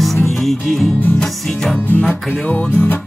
Снегири сидят на кленах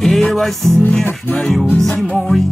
Белоснежною зимой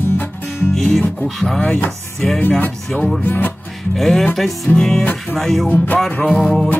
И, вкушая семя обзерно Этой снежною порой.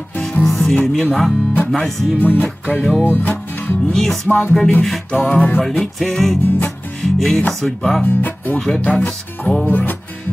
Семена на зимних кленах Не смогли что облететь Их судьба уже так скоро.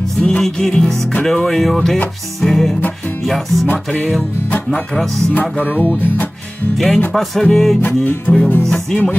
Снегири склюют и все. Я смотрел на красногрудых. День последний был зимы.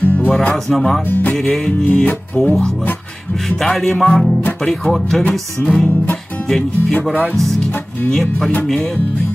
В разном оперении пухлых. Ждали март, приход весны. День февральский неприметный.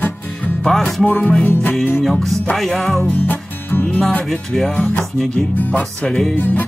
Пасмурный денек стоял На ветвях снегирь последний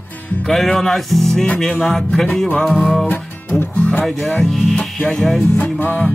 семена клевал Уходящая зима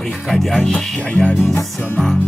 Приходящая весна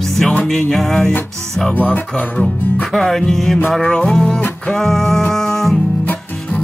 все меняется вокруг, а не нароком.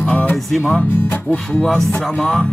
А зима ушла сама,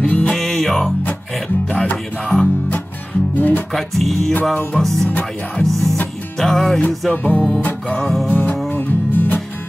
не ее это вина. Укатила во своясь, да и за Богом.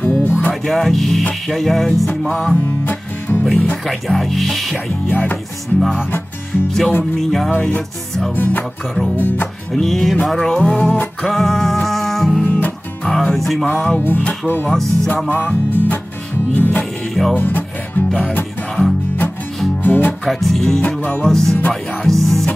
Уходящая зима, приходящая весна — все меняется вокруг ненароком, А зима ушла сама, не ее это вина. Укатила во своясь,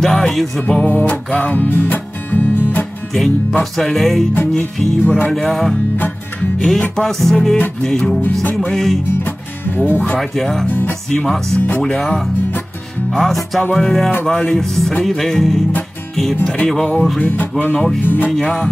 да и с Богом. День последний февраля И последнею зимы Уходя, зима с пуля Оставляла лишь следы И тревожит вновь меня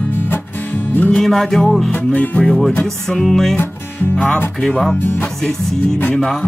Ненадежный пыл весны Обклевав все семена?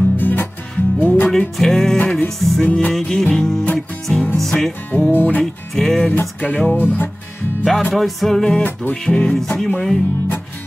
Улетели снегири, птицы улетели с клена До той следующей зимы.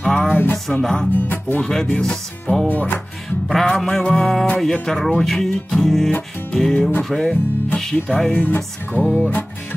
А весна уже без спора Промывает ручейки И уже, считай, не скоро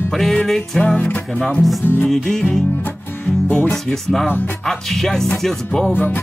Прилетят к нам снегири. Пусть весна от счастья с Богом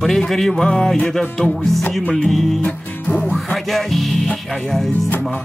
Пригревает дух земли. Уходящая зима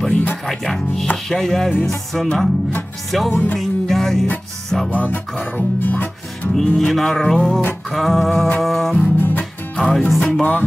Приходящая весна Все меняется вокруг Ненароком. А зима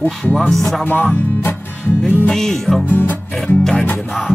ушла сама Не это вина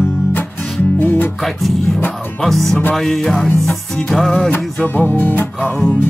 Укатила во своя седа и за Богом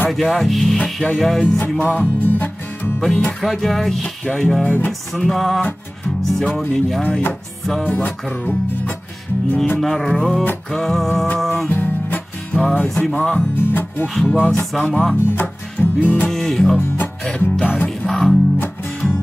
Уходящая зима Приходящая весна. Все меняется вокруг Ненароком. А зима ушла сама. Не это вина.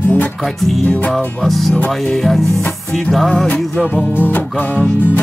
Укатила во своя седа и за Богом